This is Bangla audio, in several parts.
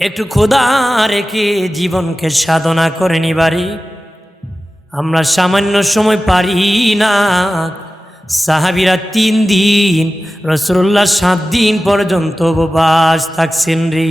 একটু ক্ষুধা রেখে জীবনকে সাধনা করে নিবারি আমরা সামান্য সময় পারি না। সাহাবিরা তিন দিন, রসুল্লাহ সাত দিন পর্যন্ত উপবাস থাকছেন রে।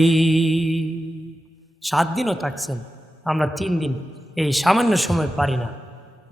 সাত দিনও থাকছেন, আমরা তিন দিন এই সামান্য সময় পারি না।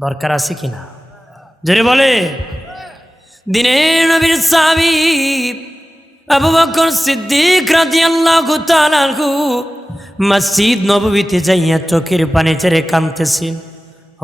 দরকার আছে কি না? জোরে বলে। দিনের নবীর সাবি আবু বকর সিদ্দিক রাদিয়াল্লাহু তাআলা আনহু মসজিদ নববীতে যাইয়া চোখের পানি ছেড়ে কাঁদতেছেন।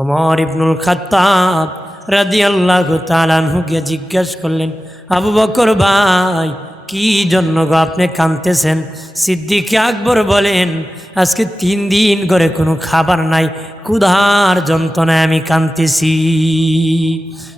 ওমর ইবনুল খাত্তাব রাদিয়াল্লাহু তাআলা গিয়ে জিজ্ঞাসা করলেন, আবু বকর ভাই, কি জন্য গো আপনি কাঁদতেছেন? সিদ্দিক আকবর বলেন আজকে তিন দিন করে কোনো খাবার নাই। ক্ষুধার যন্ত্রণায় আমি কাঁদতেছি।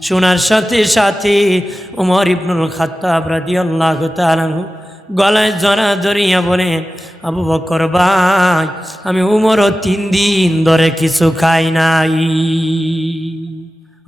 শোনার সাথে সাথে উমর ইবনুল খাত্তাব রাদিয়াল্লাহু তাআলা আনহু গলায় জড়া জড়িয়া বলেন আবু বকর ভাই, আমি উমরও তিন দিন ধরে কিছু খাই নাই।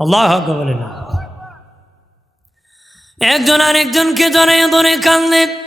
আল্লাহ বলে না। একজন আরেকজনকে জড়াইয়া ধরে কান্দে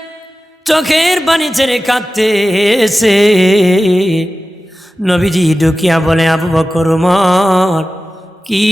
চোখের পানি ছেড়ে কাঁদতেছে। নবীজি ঢুকিয়া বলে, আবু বকর উমর, কি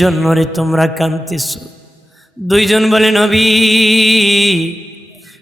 জন্য রে তোমরা কাঁদতেছ? দুইজন বলে, নবী,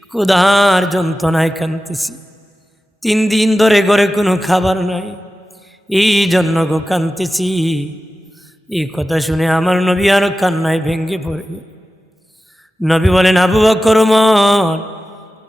ক্ষুধার যন্ত্রণায় কাঁদতেছি। তিন দিন ধরে ঘরে কোনো খাবার নাই, এই জন্য গো কাঁদতেছি। এই কথা শুনে আমার নবী আরও কান্নায় ভেঙ্গে পড়ে নবী বলেন, আবু বকর উমর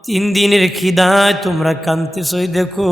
তিন দিনের খিদায় তোমরা কাঁদতেছই, দেখো।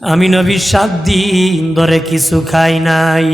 আমি নবী সাত দিন ধরে কিছু খাই নাই।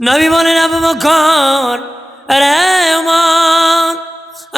নবী বলেন উমর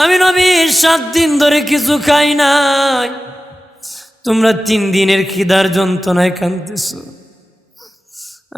আমি নবী সাত দিন ধরে কিছু খাই নাই। তোমরা তিন দিনের খিদার যন্ত্রণায় কাঁদতেছো।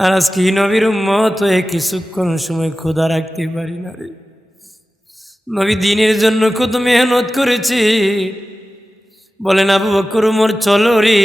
আর আজকে নবীর মত হয়ে কিছুক্ষণ সময় ক্ষুধা রাখতে পারি না রে। নবী দিনের জন্য কত মেহনত করেছে। বলেন, আবু বকর উমর, চলো রে।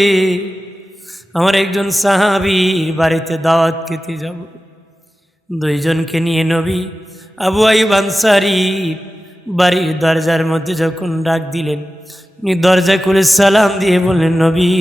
আমার একজন সাহাবির বাড়িতে দাওয়াত খেতে যাব। দুইজনকে নিয়ে নবী আবু আইব আনসারি বাড়ির দরজার মধ্যে যখন ডাক দিলেন, উনি দরজা খুলে সালাম দিয়ে বললেন, নবী,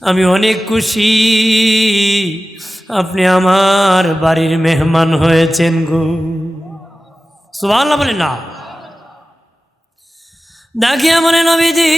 আমি অনেক খুশি। আপনি আমার বাড়ির মেহমান হয়েছেন গো। সুবাহ বলে না। ডাকিয়া বলে নবীজি,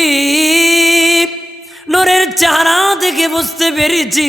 নরের চেহারা দেখে বুঝতে পেরেছি,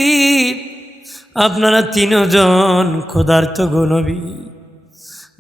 আপনারা তিনজন ক্ষুধার্ত গো নবী।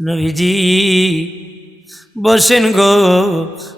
নবীজি, বসেন গো।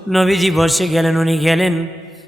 নবীজি বসে গেলেন, উনি গেলেন।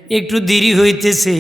একটু দেরি হইতেছে।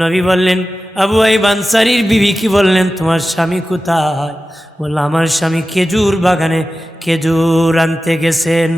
নবী বললেন আবু আই বানসারির বিবি কি বললেন? তোমার স্বামী কোথায়? বলল, আমার স্বামী খেজুর বাগানে খেজুর আনতে গেছেন।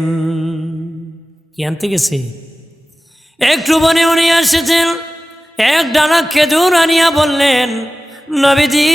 কি আনতে গেছে? একটু বনে উনি এসেছেন এক ডানা খেজুর আনিয়া বললেন, নবীজি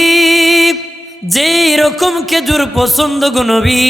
যে রকম খেজুর পছন্দ গো নবী,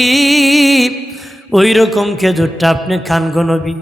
ওই রকম খেজুরটা আপনি খান গো নবী।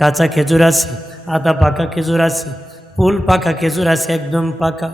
কাঁচা খেজুর আছে, আদা পাকা খেজুর আছে ফুল পাকা, খেজুর আছে একদম পাকা।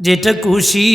যেটা খুশি,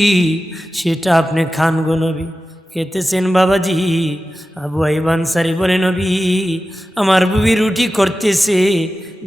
সেটা আপনি খান গো নবী। খেতেছেন বাবাজি, আবু আইবানসারি বলে নবী, আমার বুবি রুটি করতেছে,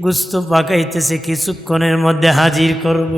গুস্ত পাকাইতেছে, কিছুক্ষণের মধ্যে হাজির করব।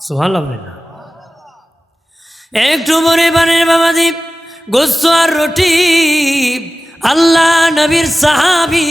সোহাল হবে না একটু মনে বানের বাবাজি, গোস্ত আর রুটি, আল্লাহ নবীর সাহাবি।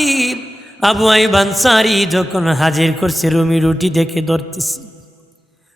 আবু আইবানসারি যখন হাজির করছে, রুমি রুটি দেখে ধরতেছে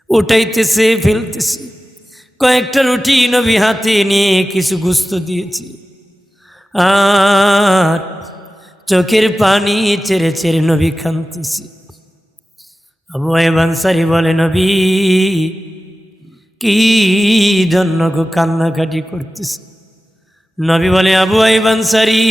উঠাইতেছে, ফেলতেছে। কয়েকটা রুটি নবী হাতে নিয়ে কিছু গুস্ত দিয়েছি। আর চোখের পানি চেড়ে চেড়ে নবী খানতেছি আবু বানসারি বলে, নবী, কি জন্য গো কান্নাকাটি করতেছে? নবী বলে, আবু বানসারি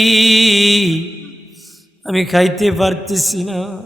আমি খাইতে পারতেছি না।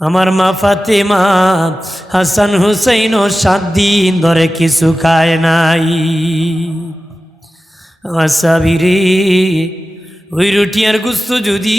আমার মা ফাতেমা হাসান হুসাইনও সাত দিন ধরে কিছু খায় নাই। আমার সাবিরে ওই রুটি আর গুস্ত যদি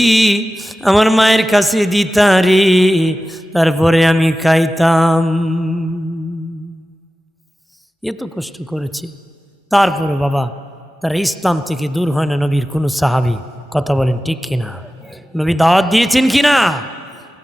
আমার মায়ের কাছে দিতা রে, তারপরে আমি খাইতাম। এত কষ্ট করেছে। তারপরে বাবা, তারা ইসলাম থেকে দূর হয় না নবীর কোনো সাহাবি। কথা বলেন ঠিক কিনা? নবী দাওয়াত দিয়েছেন কি না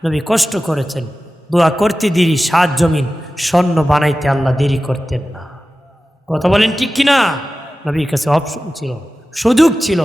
নবী কষ্ট করেছেন। দোয়া করতে দেরি, সাত জমিন স্বর্ণ বানাইতে আল্লাহ দেরি করতেন না। কথা বলেন ঠিক কিনা? নবীর কাছে অপশন ছিল, সুযোগ ছিল।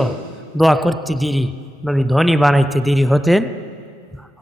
দোয়া করতে দেরি, নবী ধনী বানাইতে দেরি হতেন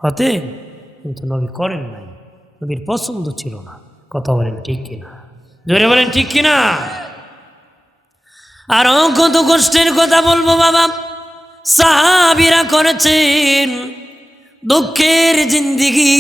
হতেন, কিন্তু নবী করেন নাই। নবীর পছন্দ ছিল না। কথা বলেন ঠিক কিনা? জোরে বলেন ঠিক কিনা? আরও কত কষ্টের কথা বলব বাবা। সাহাবিরা করেছেন। দুঃখের জিন্দিগি,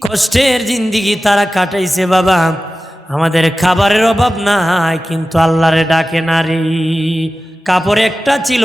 কষ্টের জিন্দিগি তারা কাটাইছে বাবা। আমাদের খাবারের অভাব নাই, কিন্তু আল্লাহরে ডাকে না রে। কাপড় একটা ছিল,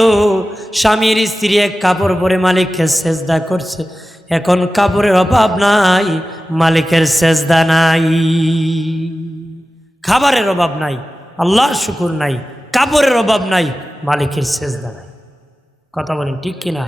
স্বামীর স্ত্রী এক কাপড় পরে মালিককে সেজদা করছে। এখন কাপড়ের অভাব নাই, মালিকের সেজদা নাই। খাবারের অভাব নাই, আল্লাহর শুকুর নাই, কাপড়ের অভাব নাই, মালিকের সেজদা নাই। কথা বলেন, ঠিক কিনা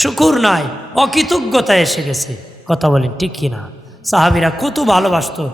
শুকুর নাই, অকৃতজ্ঞতা এসে গেছে, কথা বলেন, ঠিক কিনা সাহাবিরা কত ভালোবাসতো,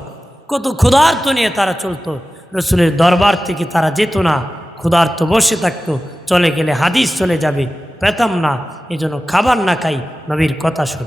কত ক্ষুধার্ত নিয়ে তারা চলতো, রসুলের দরবার থেকে তারা যেত না, ক্ষুধার্ত বসে থাকতো, চলে গেলে হাদিস চলে যাবে, পেতাম না, এজন্য খাবার না খাই, নবীর কথা শুন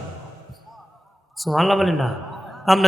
সুমাল্লা বলে না?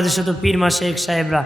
যে শুধু পীর মাসে এক সাহেবরা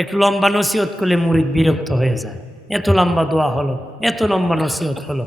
একটু লম্বা নসিহত করলে মুরিদ বিরক্ত হয়ে যায়। এত লম্বা দোয়া হলো, এত লম্বা নসিহত হলো।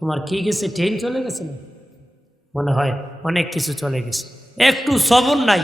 তোমার কি গেছে? ট্রেন চলে গেছে না মনে হয় অনেক কিছু চলে গেছে। একটু সবর নাই,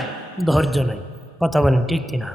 ধৈর্য নাই। কথা বলেন, ঠিক কিনা?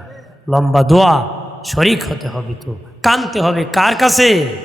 লম্বা দোয়া, শরিক হতে হবে তো। কানতে হবে কার কাছে?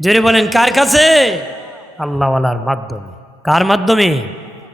জোরে বলেন, কার কাছে? আল্লাহওয়ালার মাধ্যমে। কার মাধ্যমে?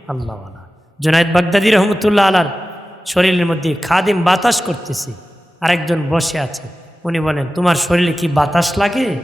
আল্লাহওয়ালা। জুনায়দ বাগদাদি রহমতুল্লাহ আলার শরীরের মধ্যে খাদিম বাতাস করতেছে। আরেকজন বসে আছে। উনি বলেন, তোমার শরীরে কি বাতাস লাগে?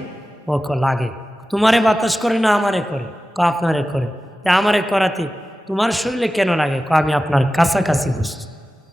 ও লাগে। তোমারে বাতাস করে না আমারে করে? ক, আপনারে করে। আমারে করাতে তোমার শরীরে কেন লাগে? ক, আমি আপনার কাছাকাছি বসছি।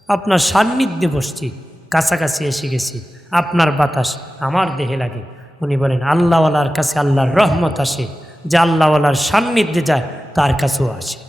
আপনার সান্নিধ্যে বসছি। কাছাকাছি এসে গেছি। আপনার বাতাস আমার দেহে লাগে। উনি বলেন, আল্লাহওয়ালার কাছে আল্লাহর রহমত আসে। যে আল্লাহওয়ালার সান্নিধ্যে যায়, তার কাছেও আসে।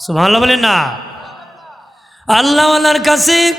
সুমাল্লাহ বলেন না। আল্লাহওয়ালার কাছে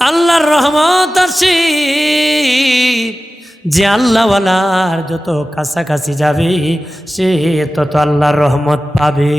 আল্লাহর রহমত আসে। যে আল্লাহওয়ালার যত কাছাকাছি যাবে, সে তত আল্লাহর রহমত পাবে।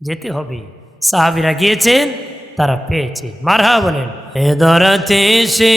যেতে হবে। সাহাবিরা গিয়েছেন, তারা পেয়েছে। মারহা বলেন, এ দরাতে সে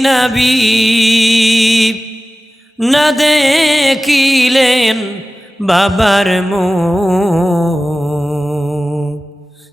নবী, না দেখিলেন বাবার মু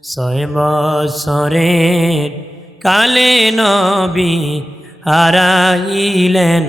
ছয় বছরের কালে নবী হারাইলেন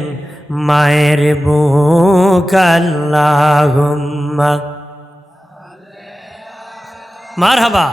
মায়ের বুক আল্লাহুম্মা। মারহাবা।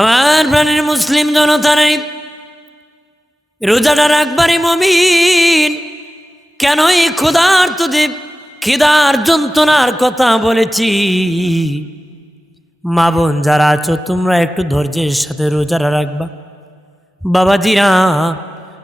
আমার প্রাণের মুসলিম জনতারাই রোজাটা রাখবারই মমিন। কেন এই ক্ষুধার্তদেব খিদার যন্ত্রণার কথা বলেছি। মা বোন, যারা আছো, তোমরা একটু ধৈর্যের সাথে রোজারা রাখবা। বাবাজিরা,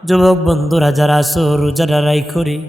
যুবক বন্ধুরা, যারা আছো রোজারা রাই করি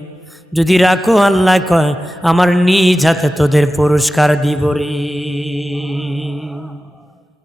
যদি রাখো, আল্লাহ কয়, আমার নিজ হাতে তোদের পুরস্কার দিব রে।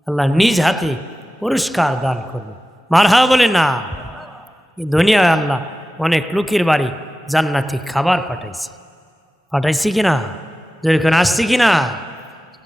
আল্লাহ নিজ হাতে পুরস্কার দান করবে। মারহা বলে না। দুনিয়ায় আল্লাহ অনেক লোকের বাড়ি জান্নাতি খাবার পাঠাইছে। পাঠাইছি কি কিনা? যেরকম আসছি কিনা?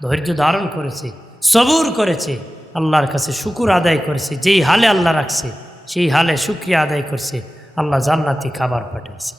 ধৈর্য ধারণ করেছে, সবুর করেছে, আল্লাহর কাছে শুকুর আদায় করেছে, যেই হালে আল্লাহ রাখছে, সেই হালে শুক্রিয়া আদায় করছে, আল্লাহ জান্নাতি খাবার পাঠাইছে।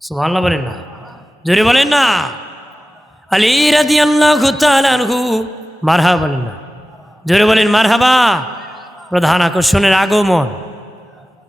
সুমাল্লাহ বলেন না। জোরে বলেন না। আলী রাদি আল্লাহ মারহা বলেন না। জোরে বলেন মারহাবা। প্রধান আকর্ষণের আগমন।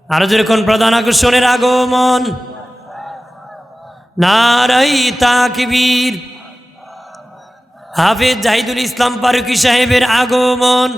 আরও যেরকম প্রধান আকর্ষণের আগমন। নারাই হাফেজ জাহিদুল ইসলাম ফারুকি সাহেবের আগমন।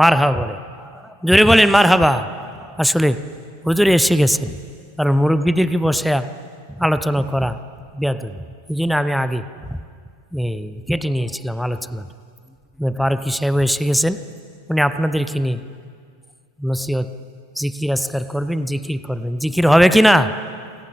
মারহা বলে জোরে বলেন মারহাবা। আসলে হুজুরে এসে গেছেন কারণ মুরব্বীদেরকে বসে আলোচনা করা ব্যাত এই জন্য আমি আগে কেটে নিয়েছিলাম আলোচনাটা ফারুকি সাহেব এসে গেছেন। উনি আপনাদেরকে নিয়ে নসিহত জিকির আজকার করবেন, জিকির করবেন। জিকির হবে কি না?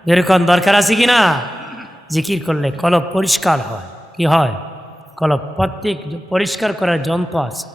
যেরকম দরকার আছে কি না? জিকির করলে কলব পরিষ্কার হয়। কি হয়? কলব প্রত্যেক পরিষ্কার করার যন্ত্র আছে।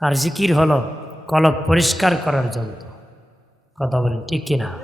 আর জিকির হলো কলব পরিষ্কার করার যন্ত্র। কথা বলেন ঠিক কিনা?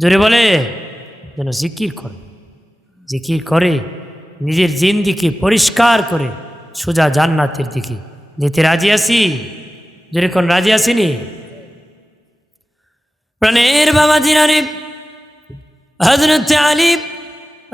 জোরে বলে, যেন জিকির করে। জিকির করে নিজের জিন্দিকে পরিষ্কার করে সোজা জান্নাতের দিকে। যেতে রাজি আসি যেরকম রাজি আসিনি প্রাণের বাবা জিরানি হজরত আলী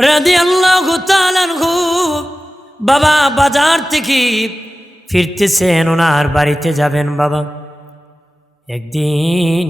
রাদি আল্লাহ বাবা বাজার থেকে ফিরতেছেন, ওনার বাড়িতে যাবেন বাবা। একদিন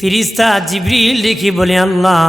ফিরিস্তা জিবরিল দেখি বলে, আল্লাহ,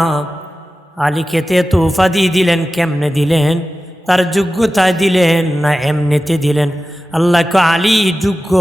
আলীকে তে তোফা দিয়ে দিলেন, কেমনে দিলেন? তার যোগ্যতায় দিলেন, না এমনিতে দিলেন। আল্লাহকে আলী যোগ্য,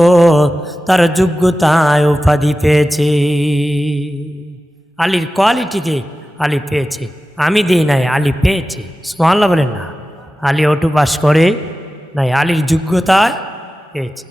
তার যোগ্যতায় উপাধি পেয়েছে। আলীর কোয়ালিটিতে আলী পেয়েছে, আমি দিই নাই, আলী পেয়েছে। সোহাল্লা বলেন না, আলী অটু পাস করে নাই, আলীর যোগ্যতায় পেয়েছে।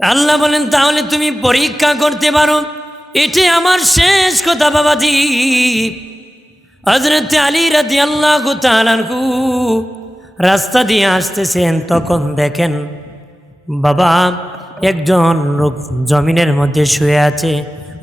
আল্লাহ বলেন, তাহলে তুমি পরীক্ষা করতে পারো এটি আমার শেষ কথা বাবাজি। হজরত আলী রাজি আল্লাহ তালানকু রাস্তা দিয়ে আসতেছেন, তখন দেখেন বাবা একজন লোক জমিনের মধ্যে শুয়ে আছে।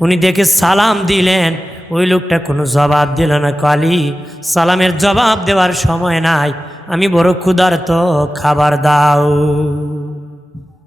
উনি দেখে সালাম দিলেন। ওই লোকটা কোনো জবাব দিল না কালি সালামের জবাব দেওয়ার সময় নাই। আমি বড় ক্ষুধার্ত, খাবার দাও।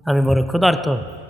আমি বড় ক্ষুধার্ত,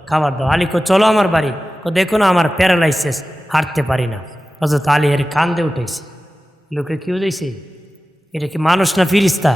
খাবার দাও। আলী কো চলো আমার বাড়ি। কো দেখো না, আমার প্যারালাইসিস হাঁটতে পারি না। হজরত আলী এর কান্দে উঠেছে। লোকে কেউ হয়েছে এটা কি মানুষ না ফিরিস্তা?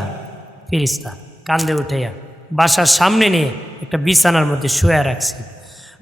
ফিরিস্তা। কান্দে উঠাইয়া বাসার সামনে নিয়ে একটা বিছানার মধ্যে শুয়ে রাখছি।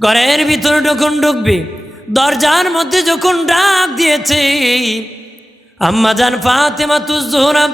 ঘরের ভিতরে যখন ঢুকবে, দরজার মধ্যে যখন ডাক দিয়েছে, আম্মা জান ফাতেমা তুজোহরা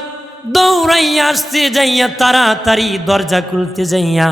দৌড়াইয়া আসতে যাইয়া তাড়াতাড়ি দরজা খুলতে যাইয়া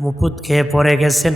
মুকুত খেয়ে পড়ে গেছেন।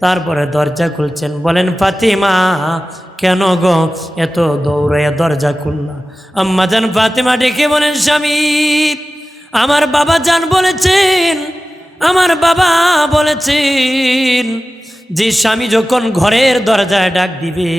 তারপরে দরজা খুলছেন। বলেন, ফাতেমা কেন গো? এত দৌড়াইয়া দরজা খুললা। আম্মা জান ফাতেমা ডেকে বলেন, স্বামী, আমার বাবা জান বলেছেন, আমার বাবা বলেছেন, যে স্বামী যখন ঘরের দরজায় ডাক দিবে,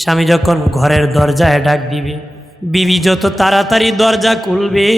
স্বামী যখন ঘরের দরজায় ডাক দিবে, বিবি যত তাড়াতাড়ি দরজা খুলবে,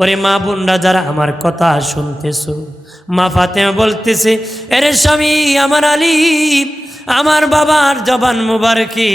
ওরে মা বোনরা যারা আমার কথা শুনতেছো, মা ফাতেমা বলতেছে, এরে স্বামী, আমার আলী আমার বাবার জবান মুবারকে,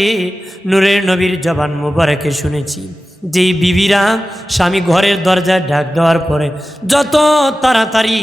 নূরের নবীর জবান মুবারকে শুনেছি। যেই বিবিরা স্বামী ঘরের দরজায় ডাক দেওয়ার পরে যত তাড়াতাড়ি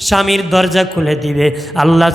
স্বামীর দরজা খুলে দিবে, আল্লাহ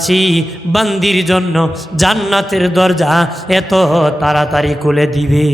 বান্দির জন্য জান্নাতের দরজা এত তাড়াতাড়ি খুলে দিবে।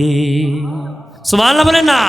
সুমাল্লাহ বলে না।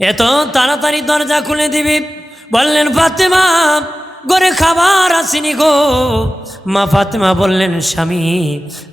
এত তাড়াতাড়ি দরজা খুলে দিবি। বললেন, ফাতেমা ঘরে খাবার আসেনি গো। মা ফাতেমা বললেন, স্বামী,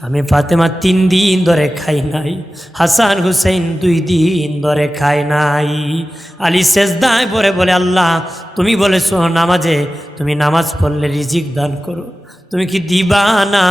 আমি ফাতেমা তিন দিন ধরে খাই নাই। হাসান হুসেন দুই দিন ধরে খাই নাই। আলী শেষদায় পরে বলে, আল্লাহ, তুমি বলেছ নামাজে, তুমি নামাজ পড়লে রিজিক দান করো। তুমি কি দিবা না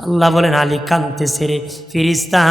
আল্লাহ বলেন, আলী কান্তে সেরে ফিরিস্তা,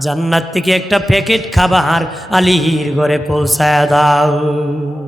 জান্নাত থেকে একটা প্যাকেট খাবার আলীর ঘরে পৌঁছায় দাও।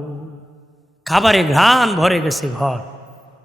খাবারে ঘ্রাণ ভরে গেছে ঘর,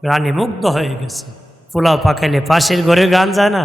ঘ্রাণে মুগ্ধ হয়ে গেছে। পোলাও পাকাইলে পাশের ঘরে গান যায় না।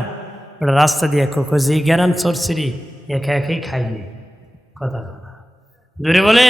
ওটা রাস্তা দিয়ে যে জ্ঞান সরসরি একে একেই খাইনি কথা দূরে বলে,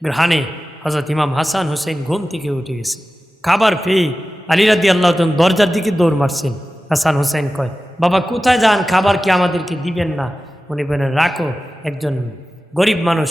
ঘ্রাণে হজরত ইমাম হাসান হোসেন ঘুম থেকে উঠে গেছে। খাবার পেয়ে আলিরাদি আল্লাহ দরজার দিকে দৌড় মারছেন। হাসান হোসেন কয়, বাবা, কোথায় যান? খাবার কি আমাদেরকে দিবেন না? উনি বলেন, রাখো, একজন গরিব মানুষ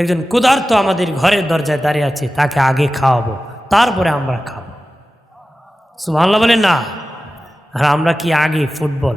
একজন ক্ষুধার্ত আমাদের ঘরের দরজায় দাঁড়িয়ে আছে, তাকে আগে খাওয়াবো, তারপরে আমরা খাব। সুমাল্লা বলে না। আর আমরা কি আগে ফুটবল?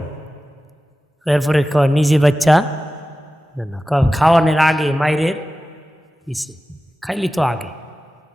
এরপরে নিজে বাচ্চা? না খাওয়ানোর আগে মায়ের পিছে খাইলি তো আগে,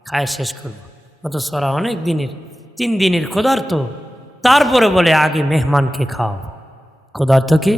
খায় শেষ করব। অত সরা অনেক দিনের, তিন দিনের ক্ষুধার্ত, তারপরে বলে আগে মেহমানকে খাওয়াবো। ক্ষুধার্তকে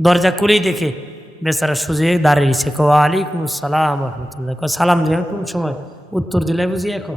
দরজা খুলেই দেখে বেচারা সুজে দাঁড়িয়েছে কো আলাইকুম সালাম রহমতুল্লাহ। কয় সালাম দিয়ে কোন সময় উত্তর দিলে বুঝি এখন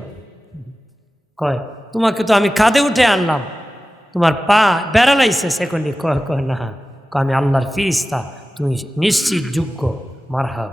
কয় তোমাকে তো আমি কাঁধে উঠে আনলাম। তোমার পা বেড়ালাইছে সেকেন্ডে। কয় কয় না। কয় আমি আল্লাহর ফিরিস্তা তুমি নিশ্চিত যোগ্য। মারহাব।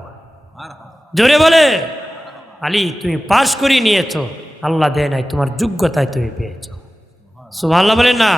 জোরে বলে। আলী তুমি পাশ করিয়ে নিয়েছো। আল্লাহ দেয় নাই তোমার যোগ্যতায় তুমি পেয়েছ। পেয়েছ আল্লাহ বলে না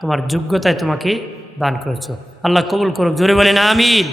তোমার যোগ্যতায় তোমাকে দান করেছ। আল্লাহ কবুল করুক। জোরে বলেন আমিন।